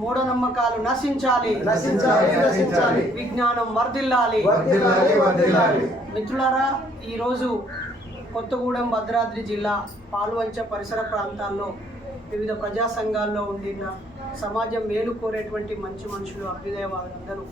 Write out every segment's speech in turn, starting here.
మూఢనమ్మకాలు నశించాలి. నశించాలి నశించాలి. విజ్ఞానం వర్ధిల్లాలి. వర్ధిల్లాలి వర్ధిల్లాలి. మిత్రులారా ఈరోజు కొత్తగూడెం భద్రాద్రి జిల్లా పాల్వంచ పరిసర ప్రాంతాల్లో వివిధ ప్రజా సంఘాల్లో ఉండిన సమాజం మేలు కోరేటువంటి మంచి మనుషులు అభ్యుదయవాదులందరూ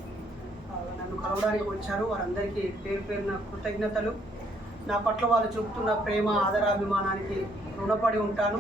ఆ, నన్ను కలవడానికి వచ్చారు. వారందరికీ పేరు పేరున కృతజ్ఞతలు. నా పట్ల వాళ్ళు చూపుతున్న ప్రేమ ఆదరాభిమానానికి రుణపడి ఉంటాను.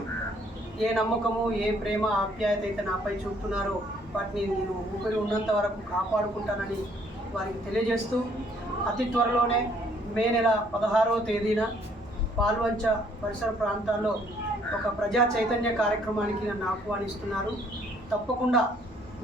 ఏ నమ్మకము ఏ ప్రేమ ఆప్యాయత అయితే నాపై చూపుతున్నారో వాటిని నేను ఊపిరి ఉన్నంత వరకు కాపాడుకుంటానని వారికి తెలియజేస్తూ అతి త్వరలోనే మే నెల పదహారవ తేదీన పాల్వంచ పరిసర ప్రాంతాల్లో ఒక ప్రజా చైతన్య కార్యక్రమానికి నన్ను ఆహ్వానిస్తున్నారు. తప్పకుండా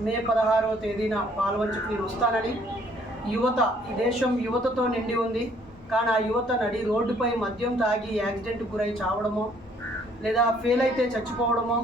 మే పదహారవ తేదీన పాల్వంచకు నేను వస్తానని. యువత ఈ దేశం యువతతో నిండి ఉంది. కానీ ఆ యువత నడి రోడ్డుపై మద్యం తాగి యాక్సిడెంట్ గురై చావడమో లేదా ఫెయిల్ అయితే చచ్చిపోవడమో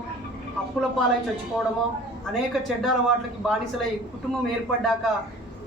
అప్పుల పాలై చచ్చిపోవడమో అనేక చెడ్డ అలవాట్లకి బానిసలై కుటుంబం ఏర్పడ్డాక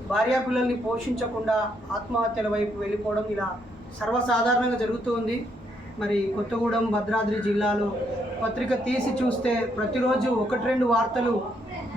భార్యా పిల్లల్ని పోషించకుండా ఆత్మహత్యల వైపు వెళ్ళిపోవడం ఇలా సర్వసాధారణంగా జరుగుతూ ఉంది మరి కొత్తగూడెం భద్రాద్రి జిల్లాలో పత్రిక తీసి చూస్తే ప్రతిరోజు ఒకటి రెండు వార్తలు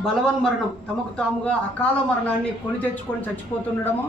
బలవన్ మరణం తమకు తాముగా అకాల మరణాన్ని కొని తెచ్చుకొని చచ్చిపోతుండడము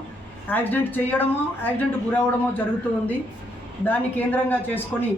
యాక్సిడెంట్ చేయడమో యాక్సిడెంట్ గురవడమో జరుగుతూ ఉంది దాన్ని కేంద్రంగా చేసుకొని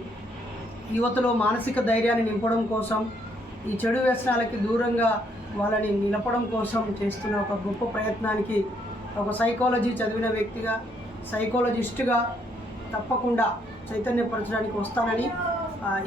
యువతలో మానసిక ధైర్యాన్ని నింపడం కోసం ఈ చెడు వ్యసనాలకి దూరంగా వాళ్ళని నిలపడం కోసం చేస్తున్న ఒక గొప్ప ప్రయత్నానికి ఒక సైకాలజీ చదివిన వ్యక్తిగా సైకాలజిస్ట్గా తప్పకుండా చైతన్యపరచడానికి వస్తానని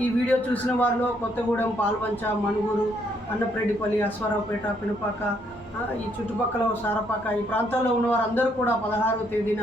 ఈ వీడియో చూసిన వారిలో కొత్తగూడెం పాల్వంచ మనుగూరు అన్నప్రెడ్డిపల్లి అశ్వరావుపేట పినపాక ఈ చుట్టుపక్కల సారపాక ఈ ప్రాంతాల్లో ఉన్న వారందరూ కూడా పదహారవ తేదీన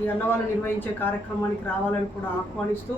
ఈ అన్నవాళ్ళు నిర్వహించే కార్యక్రమానికి రావాలని కూడా ఆహ్వానిస్తూ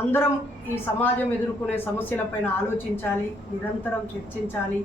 అందరం ఈ సమాజం ఎదుర్కొనే సమస్యలపైన ఆలోచించాలి నిరంతరం చర్చించాలి.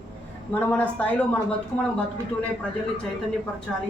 మన మన స్థాయిలో మన బతుకు మనం బతుకుతూనే ప్రజల్ని చైతన్యపరచాలి.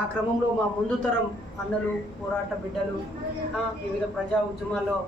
ఆ క్రమంలో మా ముందు తరం అన్నలు పోరాట బిడ్డలు వివిధ ప్రజా ఉద్యమాల్లో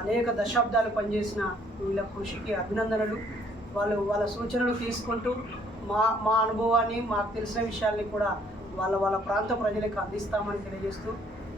అనేక దశాబ్దాలు పనిచేసిన వీళ్ళ కృషికి అభినందనలు. వాళ్ళు వాళ్ళ సూచనలు తీసుకుంటూ మా మా అనుభవాన్ని మాకు తెలిసిన విషయాల్ని కూడా వాళ్ళ వాళ్ళ ప్రాంత ప్రజలకు అందిస్తామని తెలియజేస్తూ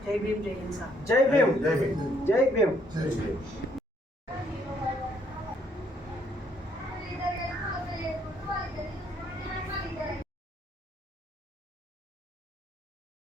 జై భీమ్ జై హింస జై భీమ్. జై భీమ్. జై